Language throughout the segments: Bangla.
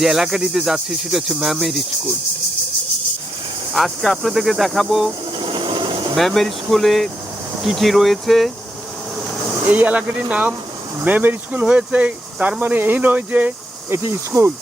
যে এলাকাটিতে যাচ্ছি সেটা হচ্ছে ম্যামের স্কুল। আজকে আপনাদেরকে দেখাবো ম্যামের স্কুলে কি কি রয়েছে। এই এলাকাটির নাম ম্যামের স্কুল হয়েছে, তার মানে এই নয় যে এটি স্কুল।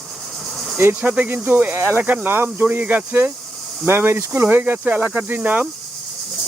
এর সাথে কিন্তু এলাকার নাম জড়িয়ে গেছে, ম্যামের স্কুল হয়ে গেছে এলাকাটির নাম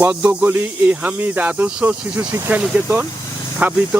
পদ্মগলি এই হামিদ আদর্শ শিশু শিক্ষা নিকেতন, স্থাপিত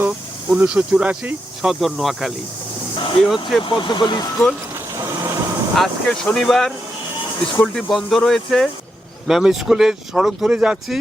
উনিশশো চুরাশি, সদর নোয়াখালী। এ হচ্ছে পদ্মগলি স্কুল। আজকে শনিবার স্কুলটি বন্ধ রয়েছে। ম্যাম, স্কুলের সড়ক ধরে যাচ্ছি।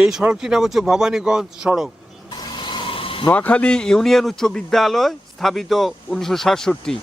এই সড়কটির নাম হচ্ছে ভবানীগঞ্জ সড়ক। নোয়াখালী ইউনিয়ন উচ্চ বিদ্যালয় স্থাপিত উনিশশো সাতষট্টি।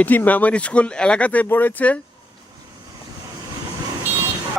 এটি ম্যামের স্কুল এলাকাতে পড়েছে।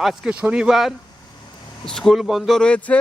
আজকে শনিবার স্কুল বন্ধ রয়েছে।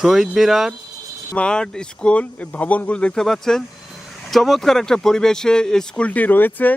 শহীদ মিনার, স্মার্ট স্কুল, ভবনগুলো দেখতে পাচ্ছেন। চমৎকার একটা পরিবেশে এই স্কুলটি রয়েছে।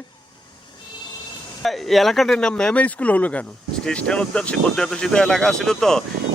এলাকাটার নাম ম্যামের স্কুল হলো কেন? খ্রিস্টান অধ্যুষিত এলাকা ছিল তো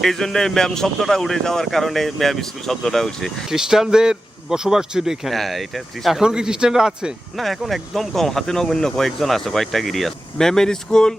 এই জন্য ম্যাম শব্দটা উড়ে যাওয়ার কারণে ম্যাম স্কুল শব্দটা উঠছে খ্রিস্টানদের বসবাস ছিল এখানে। হ্যাঁ এটা এখন কি খ্রিস্টানরা আছে? না এখন একদম কম হাতে নগণ্য কয়েকজন আছে কয়েকটা গিরি আছে। ম্যামের স্কুল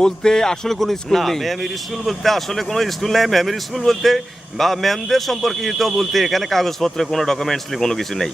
বলতে আসলে কোনো স্কুল নেই? ম্যামের স্কুল বলতে আসলে কোনো স্কুল নেই। ম্যামের স্কুল বলতে বা ম্যামদের সম্পর্কিত বলতে এখানে কাগজপত্রে কোনো ডকুমেন্টসলি কোনো কিছু নেই।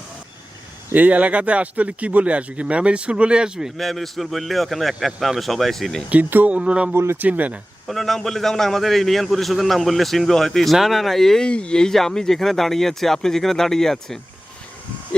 এই এলাকাতে আসতে হলে কি বলে আসবে? কি ম্যামের স্কুল বলে আসবে? ম্যামের স্কুল বললে ওখানে এক এক নামে সবাই চিনে। কিন্তু অন্য নাম বললে চিনবে না। কোনো নাম বললে যেমন আমাদের এই ইউনিয়ন পরিষদের নাম বললে চিনবে হয়তো না না না এই এই যে আমি যেখানে দাঁড়িয়ে আছি আপনি যেখানে দাঁড়িয়ে আছেন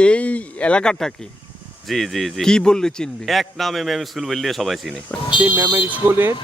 এই এলাকাটাকে জি জি জি। কি বললে চিনবে? এক নামে ম্যাম স্কুল বললে সবাই চিনে। সেই ম্যামের স্কুলের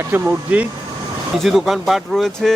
একটা মসজিদ কিছু দোকানপাট রয়েছে।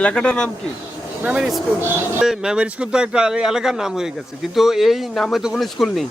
এলাকাটার নাম কি? ম্যামের স্কুল ম্যামের স্কুল তো একটা এলাকার নাম হয়ে গেছে কিন্তু এই নামে তো কোনো স্কুল নেই।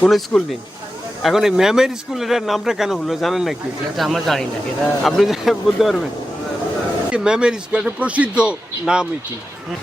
কোনো স্কুল নেই। এখন এই ম্যামের স্কুল এটার নামটা কেন হলো জানেন নাকি? এটা আমরা জানি না এটা আপনি বলতে পারবেন। ম্যামের স্কুল একটা প্রসিদ্ধ নাম এটি।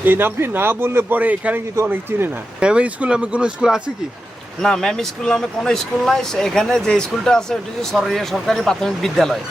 এই নামটি না বললে পরে এখানে কিন্তু অনেক চিনে না। ম্যামের স্কুল নামে কোনো স্কুল আছে কি? না ম্যাম স্কুল নামে কোনো স্কুল নাই। এখানে যে স্কুলটা আছে ওইটা হচ্ছে সরকারি সরকারি প্রাথমিক বিদ্যালয়।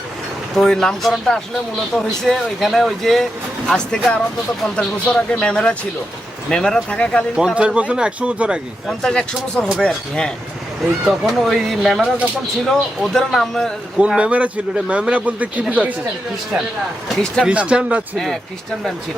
তো ওই নামকরণটা আসলে মূলত হয়েছে ওইখানে ওই যে আজ থেকে আর অন্তত পঞ্চাশ বছর আগে ম্যামেরা ছিল। ম্যামেরা থাকাকালীন পঞ্চাশ বছর না একশো বছর আগে? পঞ্চাশ একশো বছর হবে আর কি হ্যাঁ। এই তখন ওই ম্যামেরা যখন ছিল ওদের নাম কোন ম্যামেরা ছিল? এটা ম্যামেরা বলতে কি বুঝাচ্ছে? খ্রিস্টান খ্রিস্টান। খ্রিস্টানরা ছিল। হ্যাঁ খ্রিস্টান ম্যাম ছিল।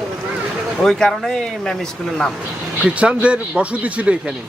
ওই কারণে ম্যাম স্কুলের নাম। খ্রিস্টানদের বসতি ছিল এখানে।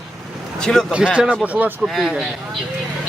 ছিল তো হ্যাঁ, খ্রিস্টানরা বসবাস করতো হ্যাঁ, এখানে। হ্যাঁ,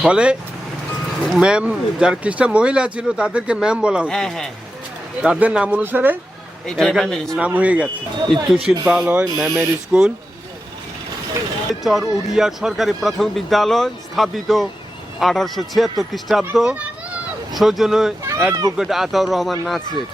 ফলে ম্যাম যার খ্রিস্টান মহিলা ছিল তাদেরকে ম্যাম বলা হতো। তাদের নাম অনুসারে নাম হয়ে গেছে। ইত্তু শিল্পালয় ম্যামের স্কুল। চর উড়িয়া সরকারি প্রাথমিক বিদ্যালয় স্থাপিত আঠারোশো ছিয়াত্তর খ্রিস্টাব্দ। সৌজন্য অ্যাডভোকেট আতাউর রহমান নাসির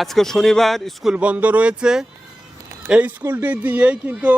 আজকে শনিবার স্কুল বন্ধ রয়েছে। এই স্কুলটি দিয়েই কিন্তু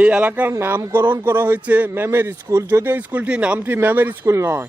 এই এলাকার নামকরণ করা হয়েছে ম্যামের স্কুল। যদিও স্কুলটি নামটি ম্যামের স্কুল নয়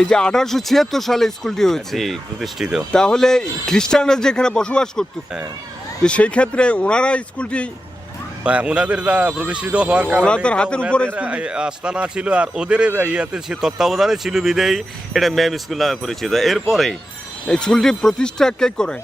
এই যে আঠারোশো ছিয়াত্তর সালে স্কুলটি হয়েছে। জি প্রতিষ্ঠিত। তাহলে খ্রিস্টানরা যেখানে বসবাস করত হ্যাঁ। তো সেই ক্ষেত্রে ওনারা স্কুলটি বা ওনাদের যা প্রতিষ্ঠিত হওয়ার কারণে ওনাদের হাতের উপরে আস্তানা ছিল আর ওদের ইয়াতে সে তত্ত্বাবধানে ছিল বিদেয়ী এটা ম্যাম স্কুল নামে পরিচিত। এরপরে এই স্কুলটি প্রতিষ্ঠা কে করে?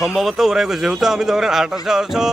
সম্ভবত ওরা যেহেতু আমি ধরেন আঠারোশো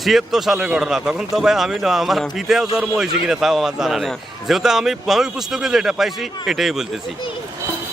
ছিয়াত্তর সালের ঘটনা তখন তো ভাই আমি না আমার না। পিতাও জন্ম হয়েছে কিনা তাও আমার জানা না, নেই। যেহেতু আমি আমি পুস্তকে যেটা পাইছি এটাই বলতেছি।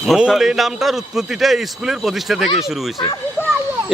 মূল এই নামটার উৎপত্তিটা এই স্কুলের প্রতিষ্ঠা থেকে শুরু হয়েছে।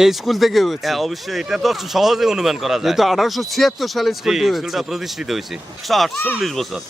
এই স্কুল থেকে হয়েছে? হ্যাঁ অবশ্যই এটা তো সহজে অনুমান করা যায়। আঠারোশো ছিয়াত্তর সালে স্কুলটি হয়েছে। স্কুলটা প্রতিষ্ঠিত হয়েছে। একশো আটচল্লিশ বছর।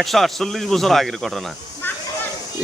একশো আটচল্লিশ বছর আগের ঘটনা।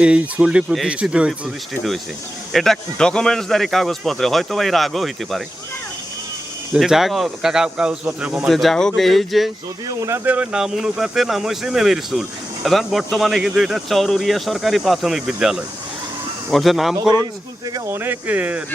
এই স্কুলটি প্রতিষ্ঠিত হয়েছে। প্রতিষ্ঠিত হয়েছে। এটা ডকুমেন্টসদারি কাগজপত্রে হয়তো বা এর আগেও হইতে পারে। এই যে যদিও ওনাদের ওই নাম অনুপাতে নাম হয়েছে মেমের স্কুল এবং বর্তমানে কিন্তু এটা চরুরিয়া সরকারি প্রাথমিক বিদ্যালয়। তবে নামকরণ স্কুল থেকে অনেক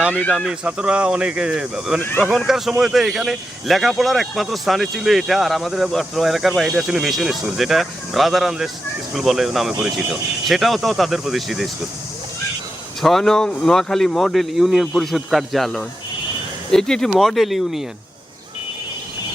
নামি দামি ছাত্ররা অনেক মানে তখনকার সময় তো এখানে লেখাপড়ার একমাত্র স্থানে ছিল এটা আর আমাদের এলাকার বাইরে ছিল মিশন স্কুল যেটা আন্দেশ স্কুল বলে নামে পরিচিত। সেটাও তো তাদের প্রতিষ্ঠিত স্কুল। ছয় নং নোয়াখালী মডেল ইউনিয়ন পরিষদ কার্যালয়। এটি একটি মডেল ইউনিয়ন।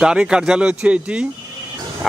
তারই কার্যালয় হচ্ছে এটি।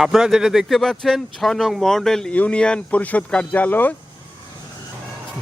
আপনারা যেটা দেখতে পাচ্ছেন ছয় নং মডেল ইউনিয়ন পরিষদ কার্যালয়।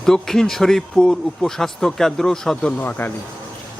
দক্ষিণ শরীফপুর উপস্বাস্থ্য কেন্দ্র সদর নোয়াখালী।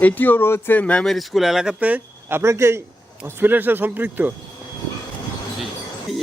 এটিও রয়েছে ম্যামের স্কুল এলাকাতে। আপনার কি এই হসপিটালের সাথে সম্পৃক্ত?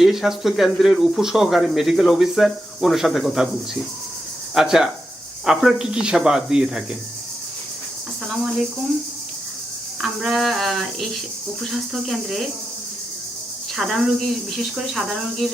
এই স্বাস্থ্য কেন্দ্রের উপসহকারী মেডিকেল অফিসার ওনার সাথে কথা বলছি। আচ্ছা আপনার কি কি সেবা দিয়ে থাকেন? আসসালামু আলাইকুম। আমরা এই উপস্বাস্থ্য কেন্দ্রে সাধারণ রোগীর বিশেষ করে সাধারণ রোগীর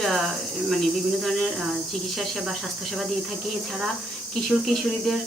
মানে বিভিন্ন ধরনের চিকিৎসা সেবা স্বাস্থ্যসেবা দিয়ে থাকি। এছাড়া কিশোর কিশোরীদের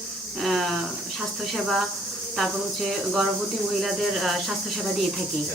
স্বাস্থ্যসেবা তারপর হচ্ছে গর্ভবতী মহিলাদের স্বাস্থ্যসেবা দিয়ে থাকি।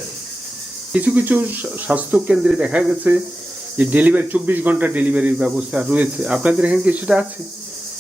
কিছু কিছু স্বা- স্বাস্থ্য কেন্দ্রে দেখা গেছে যে ডেলিভারি চব্বিশ ঘণ্টা ডেলিভারির ব্যবস্থা রয়েছে। আপনাদের এখানে কি সেটা আছে?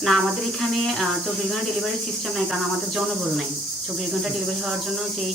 না আমাদের এখানে চব্বিশ ঘণ্টা ডেলিভারি সিস্টেম নাই কারণ আমাদের জনবল নাই। চব্বিশ ঘণ্টা ডেলিভারি হওয়ার জন্য যে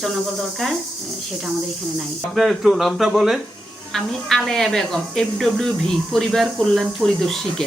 জনবল দরকার সেটা আমাদের এখানে নাই। আপনার একটু নামটা বলেন। আমি আলেয়া বেগম এফডব্লিউ ভি পরিবার কল্যাণ পরিদর্শিকা।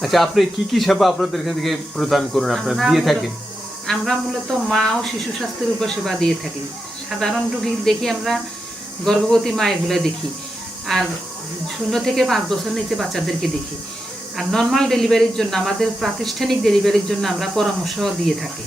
আচ্ছা আপনি কি কি সেবা আপনাদের এখান থেকে প্রদান করুন আপনারা আমরা দিয়ে মূলত- থাকেন? আমরা মূলত মা ও শিশু স্বাস্থ্যের উপর সেবা দিয়ে থাকি। সাধারণ রোগী দেখি আমরা গর্ভবতী মা এগুলো দেখি। আর শূন্য থেকে পাঁচ বছর নিচে বাচ্চাদেরকে দেখি। আর নর্মাল ডেলিভারির জন্য আমাদের প্রাতিষ্ঠানিক ডেলিভারির জন্য আমরা পরামর্শ দিয়ে থাকি।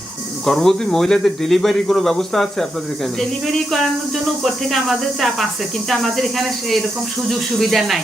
গর্ভবতী মহিলাদের ডেলিভারির কোনো ব্যবস্থা আছে আপনাদের এখানে? ডেলিভারি করানোর জন্য উপর থেকে আমাদের চাপ আছে কিন্তু আমাদের এখানে এরকম সুযোগ সুবিধা নাই।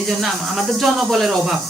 এই জন্য আমাদের জনবলের অভাব।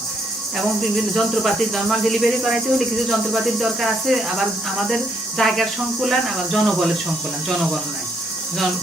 এবং বিভিন্ন যন্ত্রপাতি নর্মাল ডেলিভারি করাইতে হলে কিছু যন্ত্রপাতির দরকার আছে আবার আমাদের জায়গার সংকুলন আবার জনবলের সংকুলন জনবল নাই।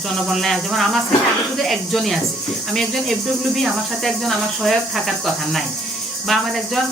জনবল নাই। যেমন আমার সাথে আমি শুধু একজনই আছি। আমি একজন এফডব্লিউবি আমার সাথে একজন আমার সহায়ক থাকার কথা নাই। বা আমার একজন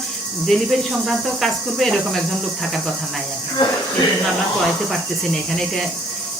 ডেলিভারি সংক্রান্ত কাজ করবে এরকম একজন লোক থাকার কথা নাই এখন এই জন্য আমরা করাইতে পারতেছি না এখানে এটা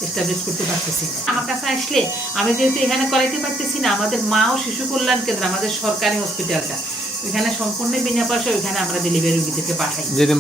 এস্টাবলিশ করতে পারতেছি না। আমার কাছে আসলে আমি যেহেতু এখানে করাইতে পারতেছি না আমাদের মা ও শিশু কল্যাণ কেন্দ্র আমাদের সরকারি হসপিটালটা ওইখানে সম্পূর্ণ বিনা পয়সা ওইখানে আমরা ডেলিভারি রুগীদেরকে পাঠাই। যেটা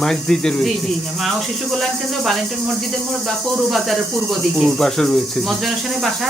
জি জি মা ও শিশু কল্যাণ কেন্দ্র বালেন্টন মসজিদের মোড় বা পৌর বাজারের পূর্ব দিকে। পূর্ব পাশে রয়েছে মজ্জনসেনের বাসা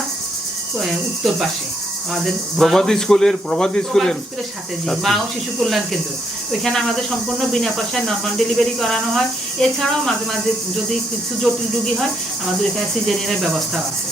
উত্তর পাশে। আমাদের প্রভাতী স্কুলের প্রভাতী স্কুলের স্কুলের সাথে মা ও শিশু কল্যাণ কেন্দ্র। ওইখানে আমাদের সম্পূর্ণ বিনা পয়সায় নর্মাল ডেলিভারি করানো হয়। এছাড়াও মাঝে মাঝে যদি কিছু জটিল রুগী হয় আমাদের এখানে সিজারিয়ানের ব্যবস্থাও আছে।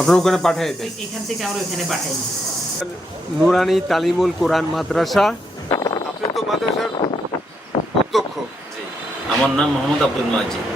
আপনার ওখানে পাঠিয়ে দেন। এখান থেকে আমরা ওইখানে পাঠাই নুরানি তালিমুল কোরআন মাদ্রাসা। আপনি তো মাদ্রাসার অধ্যক্ষ। আমার নাম মোহাম্মদ আব্দুল মাজিদ।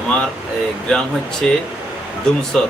আমার গ্রাম হচ্ছে দুমসর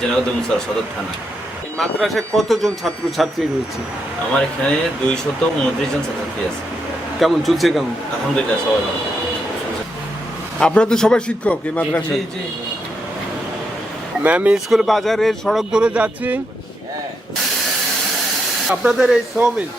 জেলা দুমসর সদর থানা। মাদ্রাসায় কতজন ছাত্র ছাত্রী রয়েছে? আমার এখানে দুইশত উনত্রিশ জন ছাত্রছাত্রী আছে। কেমন চলছে কেমন? আলহামদুলিল্লাহ সবাই ভালো। আপনারা তো সবাই শিক্ষক এই মাদ্রাসায় ম্যাম স্কুল বাজারের সড়ক ধরে যাচ্ছি। আপনাদের এই সমিল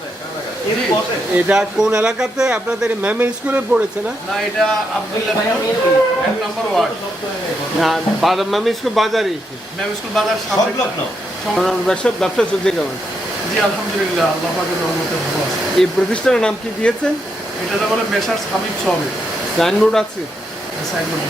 এটা কোন এলাকাতে? আপনাদের ম্যাম স্কুলে পড়েছে না? না এটা আব্দুল্লাহ এক নম্বর ওয়ার্ড। না ম্যাম স্কুল বাজারে ম্যাম স্কুল বাজার সংলগ্ন ব্যবসা ব্যবসা চলছে কেমন? জি আলহামদুলিল্লাহ আল্লাহ পাকের রহমতে ভালো আছে। এই প্রতিষ্ঠানের নাম কি দিয়েছেন? এটা বলে মেশার হাবিব সবে সাইনবোর্ড আছে? সাইনবোর্ড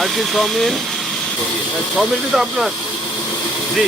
আর কি সমিল সমিলটি তো আপনার। জি।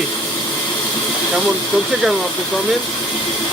কেমন চলছে কেমন আপনার সমিল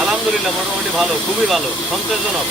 আলহামদুলিল্লাহ মোটামুটি ভালো খুবই ভালো সন্তোষজনক।